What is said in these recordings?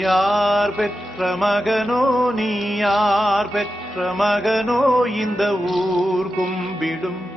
யார் பெற்ற மகனோ நீ யார் பெற்ற மகனோ இந்த ஊர் கும்பிடும்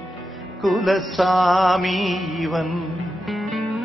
குலசாமி இவன்.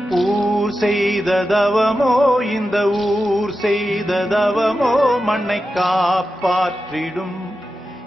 ஊர் செய்த தவமோ இந்த ஊர் செய்த தவமோ மண்ணை காப்பாற்றிடும்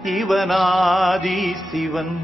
இவனாதி சிவன்.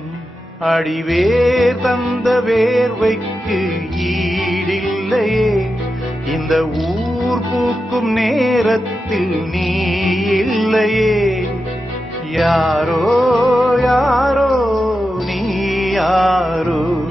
அடிவேர் தந்த வேர்வைக்கு இந்த ஊர் பூக்கும் நேரத்தில் நீ இல்லையே. யாரோ யாரோ நீ யாரோ?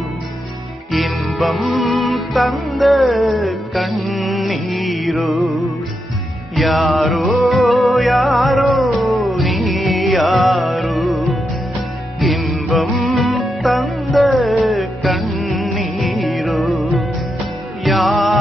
இன்பம் தந்த கண்ணீரோ. யார்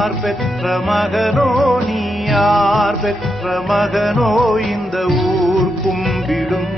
யார் பெற்ற மகனோ நீ யார் பெற்ற மகனோ இந்த ஊர் கும்பிடும்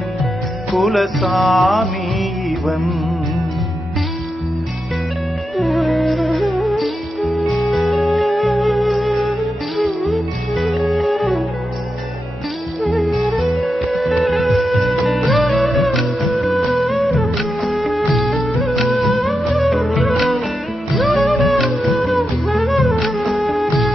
குலசாமி இவன்.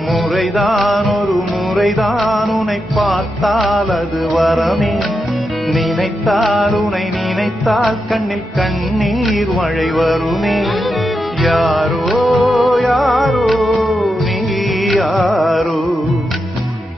முறைதான் ஒரு முறைதான் உனை பார்த்தால் அது வரமே. நினைத்தால் உனை நினைத்தால் கண்ணில் கண்ணீர் மழை வருமே. யாரோ யாரோ நீ யாரோ?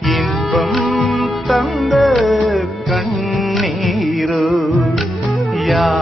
இன்பம் தந்த கண்ணீரோ? யார்